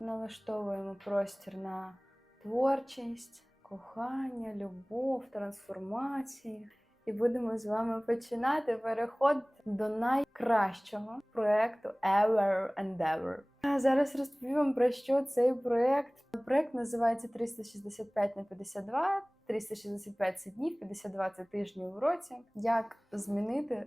налаштовуємо простір на творчість, кохання, любов, трансформації. І будемо з вами починати переход до найкращого проекту Ever and Ever. А зараз розповім вам про що цей проект. Проект називається 365 на 52. 365 це днів, 52 це тижні в році. Як змінити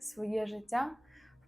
своє життя,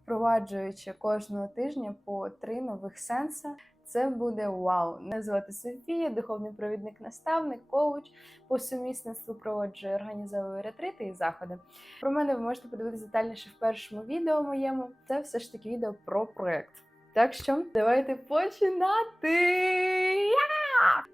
впроваджуючи кожного тижня по три нових сенси. Це буде вау. Мене звати Софія, духовний провідник, наставник, коуч. По сумісництву проводжу організовую ретрити і заходи. Про мене ви можете подивитися детальніше в першому відео моєму. Це все ж таки відео про проект. Так що давайте починати.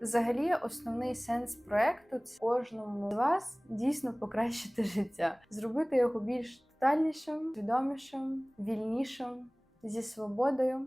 Взагалі, основний сенс проекту це кожному з вас дійсно покращити життя, зробити його більш тотальнішим, свідомішим, вільнішим, зі свободою.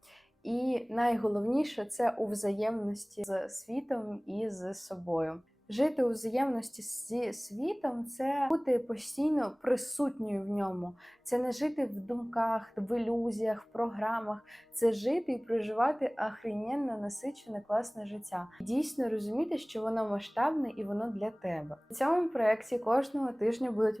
І найголовніше це у взаємності з світом і з собою. Жити у взаємності зі світом це бути постійно присутньою в ньому. Це не жити в думках, в ілюзіях, в програмах. Це жити і проживати охрененно насичене класне життя. Дійсно розуміти, що воно масштабне і воно для тебе. У цьому проєкті кожного тижня будуть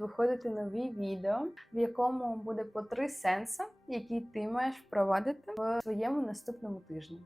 виходити нові відео, в якому буде по три сенси, які ти маєш впровадити в своєму наступному тижні.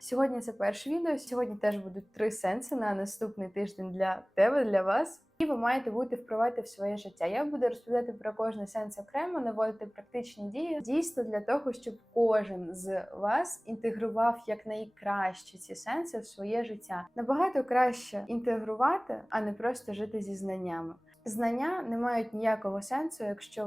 Сьогодні це перше відео. Сьогодні теж будуть три сенси на наступний тиждень для тебе, для вас. І ви маєте бути впровадити в своє життя. Я буду розповідати про кожний сенс окремо, наводити практичні дії дійсно для того, щоб кожен з вас інтегрував якнайкраще ці сенси в своє життя. Набагато краще інтегрувати, а не просто жити зі знаннями. Знання не мають ніякого сенсу, якщо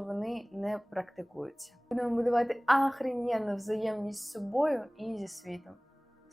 вони не практикуються. Будемо будувати охрененну взаємність з собою і зі світом.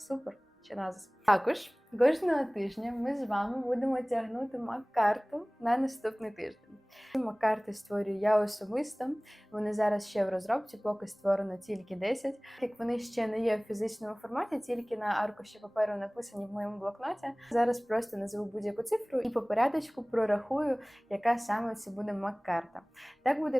Супер чи назис. Також кожного тижня ми з вами будемо тягнути мак-карту на наступний тиждень. Мак-карти створюю я особисто. Вони зараз ще в розробці, поки створено тільки 10. Як вони ще не є в фізичному форматі, тільки на аркуші паперу написані в моєму блокноті. Зараз просто назву будь-яку цифру і по порядочку прорахую, яка саме це буде мак-карта. Так буде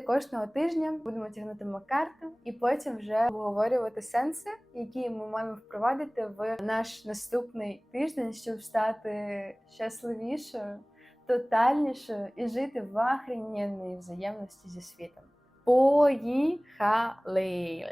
кожного тижня. Будемо тягнути мак-карту і потім вже обговорювати сенси, які ми маємо впровадити в наш наступний тиждень, щоб стати щасливішою, тотальнішою і жити в охрененній взаємності зі світом. Поїхали!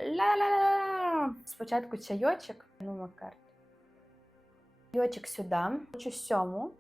Ла-ла-ла! Спочатку чайочок, ну макар. Чайочок сюди, хочу сьому.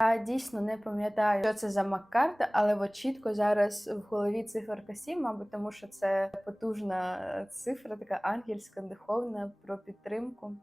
Я дійсно не пам'ятаю, що це за маккарта, але от чітко зараз в голові циферка 7, мабуть, тому що це потужна цифра, така ангельська, духовна про підтримку.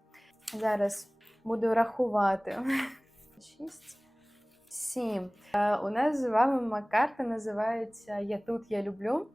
Зараз буду рахувати. 6, 7. Е, У нас з вами маккарта називається Я тут, я люблю.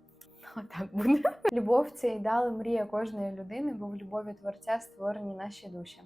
Отак буде. Любов це ідеал і мрія кожної людини, бо в любові творця створені наші душі.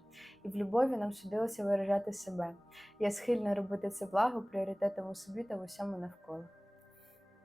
І в любові нам судилося виражати себе. Я схильна робити це благо пріоритетом у собі та в усьому навколо.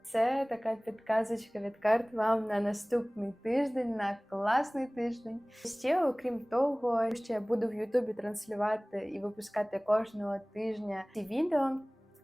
Це така підказочка від карт вам на наступний тиждень, на класний тиждень. Ще, окрім того, що я буду в Ютубі транслювати і випускати кожного тижня ці відео.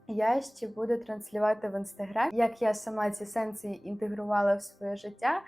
Я ще буду транслювати в інстаграм, як я сама ці сенси інтегрувала в своє життя,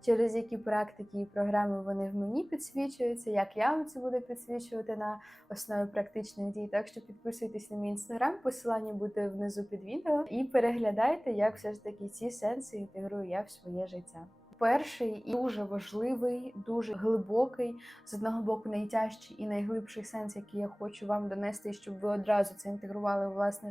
через які практики і програми вони в мені підсвічуються, як я вам це буду підсвічувати на основі практичних дій. Так що підписуйтесь на мій інстаграм, посилання буде внизу під відео, і переглядайте, як все ж таки ці сенси інтегрую я в своє життя. Перший і дуже важливий, дуже глибокий, з одного боку, найтяжчий і найглибший сенс, який я хочу вам донести, щоб ви одразу це інтегрували у власне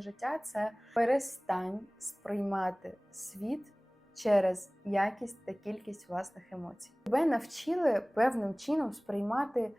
життя. Це перестань сприймати світ через якість та кількість власних емоцій. Тебе навчили певним чином сприймати.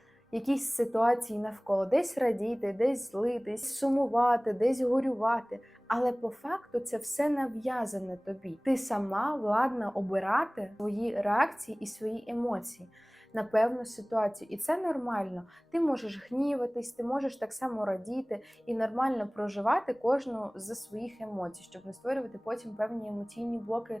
Якісь ситуації навколо десь радіти, десь злитись, сумувати, десь горювати. Але по факту це все нав'язане тобі. Ти сама владна обирати свої реакції і свої емоції на певну ситуацію. І це нормально. Ти можеш гніватись, ти можеш так само радіти і нормально проживати кожну з своїх емоцій, щоб не створювати потім певні емоційні блоки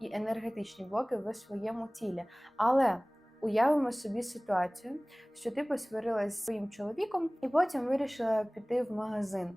і енергетичні блоки в своєму тілі. Але Уявимо собі ситуацію, що ти посварилась з своїм чоловіком і потім вирішила піти в магазин.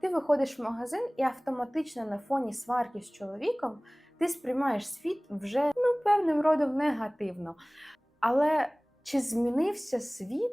Ти виходиш в магазин і автоматично на фоні сварки з чоловіком ти сприймаєш світ вже ну, певним родом негативно. Але чи змінився світ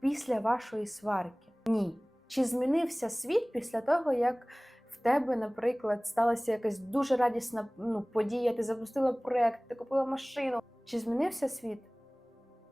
після вашої сварки? Ні. Чи змінився світ після того, як в тебе, наприклад, сталася якась дуже радісна ну, подія, ти запустила проект, ти купила машину? Чи змінився світ?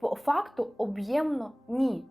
По факту об'ємно ні.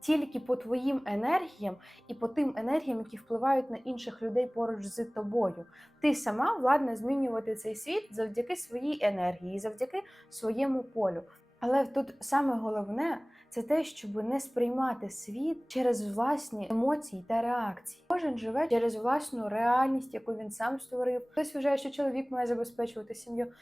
Тільки по твоїм енергіям і по тим енергіям, які впливають на інших людей поруч з тобою. Ти сама владна змінювати цей світ завдяки своїй енергії, завдяки своєму полю. Але тут саме головне це те, щоб не сприймати світ через власні емоції та реакції. Кожен живе через власну реальність, яку він сам створив. Хтось вважає, що чоловік має забезпечувати сім'ю,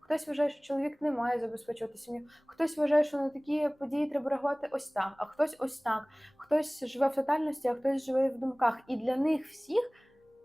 хтось вважає, що чоловік не має забезпечувати сім'ю, хтось вважає, що на такі події треба реагувати ось так, а хтось ось так. Хтось живе в тотальності, а хтось живе в думках. І для них всіх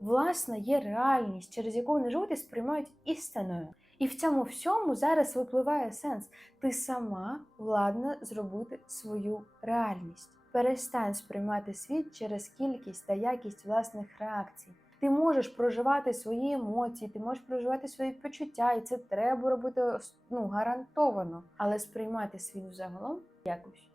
власна є реальність, через яку вони живуть і сприймають істиною. І в цьому всьому зараз випливає сенс. Ти сама владна зробити свою реальність. Перестань сприймати світ через кількість та якість власних реакцій. Ти можеш проживати свої емоції, ти можеш проживати свої почуття, і це треба робити ну, гарантовано. Але сприймати світ взагалом якось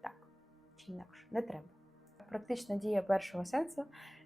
так чи інакше не треба. Практична дія першого сенсу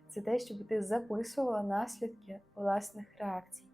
це те, щоб ти записувала наслідки власних реакцій.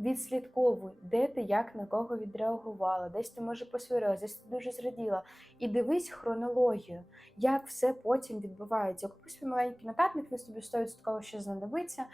Відслідковуй, де ти як на кого відреагувала, десь ти може посварилась, десь ти дуже зраділа. І дивись хронологію, як все потім відбувається. Купи свій маленький нотатник, він тобі 100% ще знадобиться.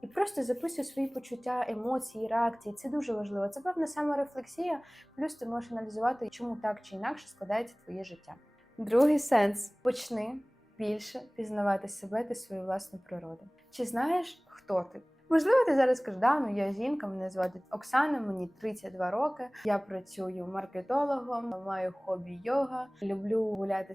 І просто записуй свої почуття, емоції, реакції. Це дуже важливо. Це певна саморефлексія, плюс ти можеш аналізувати, чому так чи інакше складається твоє життя. Другий сенс почни більше пізнавати себе та свою власну природу. Чи знаєш, хто ти? Можливо, ти зараз скажеш, да, ну я жінка, мене звати Оксана, мені 32 роки. Я працюю маркетологом, маю хобі йога, люблю гуляти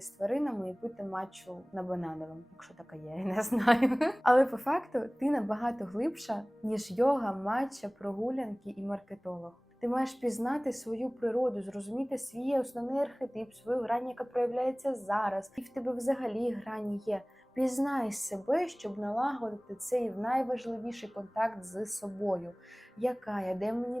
з тваринами і пити матчу на банановому, якщо така є, я не знаю. Але по факту ти набагато глибша, ніж йога, матча, прогулянки і маркетолог. Ти маєш пізнати свою природу, зрозуміти свій основний архетип, свою грань, яка проявляється зараз, і в тебе взагалі грані є. Пізнай себе, щоб налагодити цей найважливіший контакт з собою. Яка я, де мені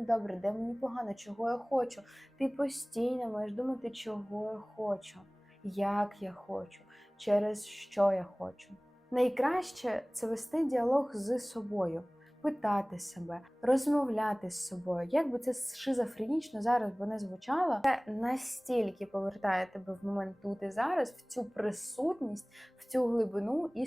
добре, де мені погано, чого я хочу. Ти постійно маєш думати, чого я хочу, як я хочу, через що я хочу. Найкраще це вести діалог з собою, питати себе, розмовляти з собою. Як би це шизофренічно зараз би не звучало, це настільки повертає тебе в момент тут і зараз, в цю присутність, в цю глибину і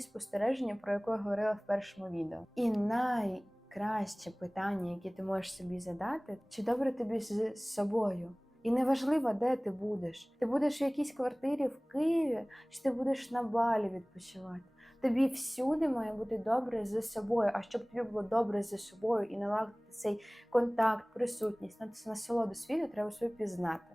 спостереження, про яке я говорила в першому відео. І найкраще питання, яке ти можеш собі задати, чи добре тобі з собою? І неважливо, де ти будеш. Ти будеш в якійсь квартирі в Києві, чи ти будеш на балі відпочивати. Тобі всюди має бути добре з собою. А щоб тобі було добре з собою і налагодити цей контакт, присутність, на насолоду світу, треба себе пізнати.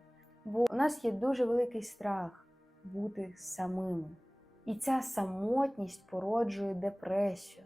Бо у нас є дуже великий страх бути самими. І ця самотність породжує депресію.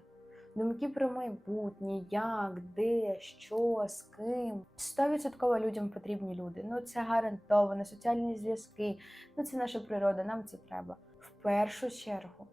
Думки про майбутнє, як, де, що, з ким. Стовідсотково людям потрібні люди. Ну це гарантовано, соціальні зв'язки. Ну це наша природа, нам це треба. В першу чергу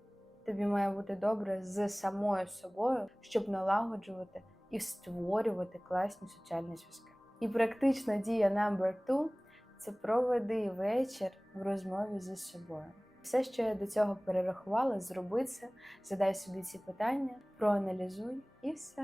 тобі має бути добре з самою собою, щоб налагоджувати і створювати класні соціальні зв'язки. І практична дія number two – це проведи вечір в розмові зі собою. Все, що я до цього перерахувала, зроби це, задай собі ці питання, проаналізуй і все.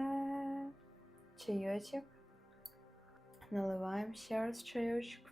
Чайочок. Наливаємо ще раз чайочок.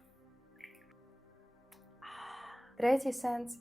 Третій сенс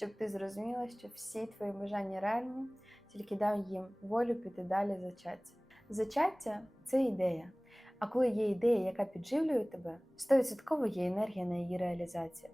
щоб ти зрозуміла, що всі твої бажання реальні, тільки дав їм волю піти далі зачаття. Зачаття це ідея. А коли є ідея, яка підживлює тебе, 100% є енергія на її реалізацію.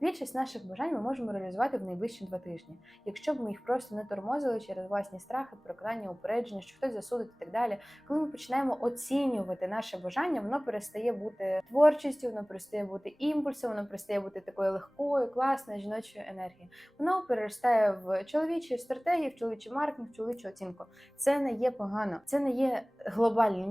Більшість наших бажань ми можемо реалізувати в найближчі два тижні, якщо б ми їх просто не тормозили через власні страхи, переконання, упередження, що хтось засудить і так далі. Коли ми починаємо оцінювати наше бажання, воно перестає бути творчістю, воно перестає бути імпульсом, воно перестає бути такою легкою, класною жіночою енергією. Воно переростає в чоловічі стратегії, в чоловічий маркетинг, в чоловічу оцінку. Це не є погано, це не є глобальним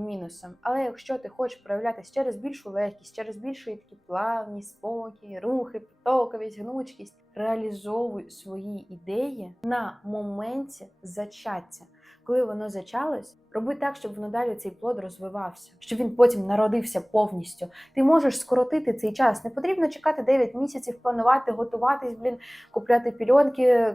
мінусом. Але якщо ти хочеш проявлятися через більшу легкість, через більшу такі плавні, спокій, рухи, потоковість, гнучкість, реалізовуй свої ідеї на моменті зачаття. коли воно зачалось, роби так, щоб воно далі цей плод розвивався, щоб він потім народився повністю. Ти можеш скоротити цей час. Не потрібно чекати 9 місяців, планувати, готуватись, блін, купляти пільонки,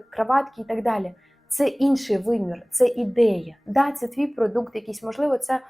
краватки і так далі. Це інший вимір, це ідея. Да, це твій продукт, якийсь, можливо, це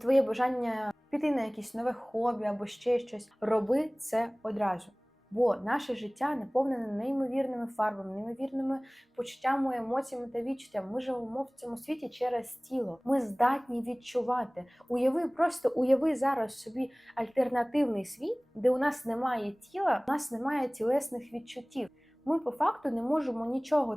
твоє бажання піти на якесь нове хобі або ще щось. Роби це одразу. Бо наше життя наповнене неймовірними фарбами, неймовірними почуттями, емоціями та відчуттями. Ми живемо в цьому світі через тіло. Ми здатні відчувати. Уяви, просто уяви зараз собі альтернативний світ, де у нас немає тіла, у нас немає тілесних відчуттів. Ми по факту не можемо нічого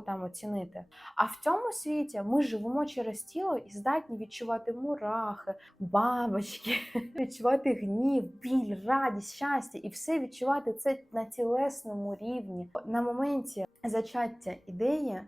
там оцінити. А в цьому світі ми живемо через тіло і здатні відчувати мурахи, бабочки, відчувати гнів, біль, радість, щастя, і все відчувати це на тілесному рівні. На моменті зачаття ідеї,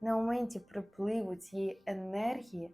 на моменті припливу цієї енергії.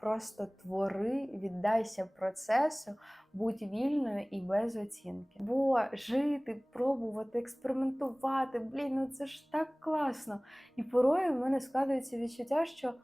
Просто твори, віддайся процесу, будь вільною і без оцінки. Бо жити, пробувати, експериментувати, блін, ну це ж так класно. І порою в мене складається відчуття, що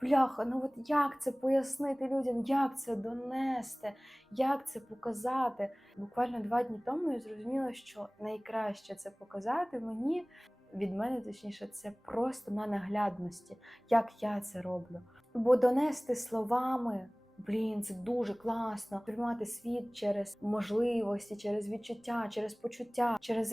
бляха, ну от як це пояснити людям, як це донести, як це показати. Буквально два дні тому я зрозуміла, що найкраще це показати мені. Від мене точніше, це просто на наглядності, як я це роблю. Бо донести словами, блін, це дуже класно. Приймати світ через можливості, через відчуття, через почуття, через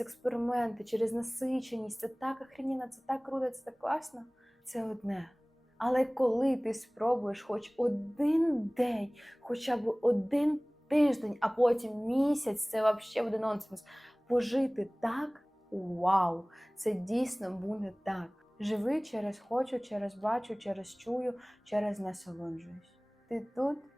експерименти, через насиченість. Це так охрененно, це так круто, це так класно. Це одне. Але коли ти спробуєш хоч один день, хоча б один тиждень, а потім місяць, це взагалі буде нонсенс. Пожити так, вау! Це дійсно буде так. Живи через хочу, через бачу, через чую, через насолоджуюсь. Ти тут,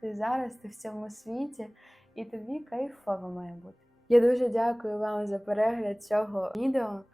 ти зараз, ти в цьому світі, і тобі кайфово має бути. Я дуже дякую вам за перегляд цього відео.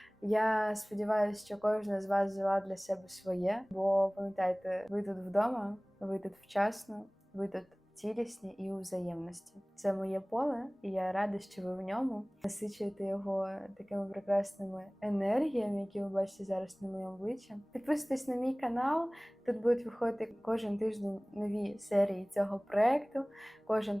Я сподіваюся, що кожна з вас взяла для себе своє, бо пам'ятайте, ви тут вдома, ви тут вчасно, ви тут цілісні і у взаємності. Це моє поле, і я рада, що ви в ньому насичуєте його такими прекрасними енергіями, які ви бачите зараз на моєму обличчі. Підписуйтесь на мій канал. Тут будуть виходити кожен тиждень нові серії цього проекту, кожен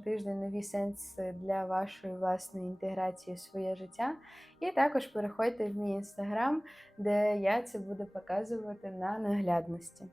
тиждень нові сенси для вашої власної інтеграції в своє життя. І також переходьте в мій інстаграм, де я це буду показувати на наглядності.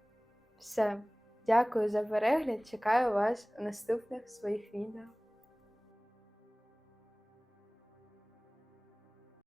Все. Дякую за перегляд. Чекаю вас у наступних своїх відео.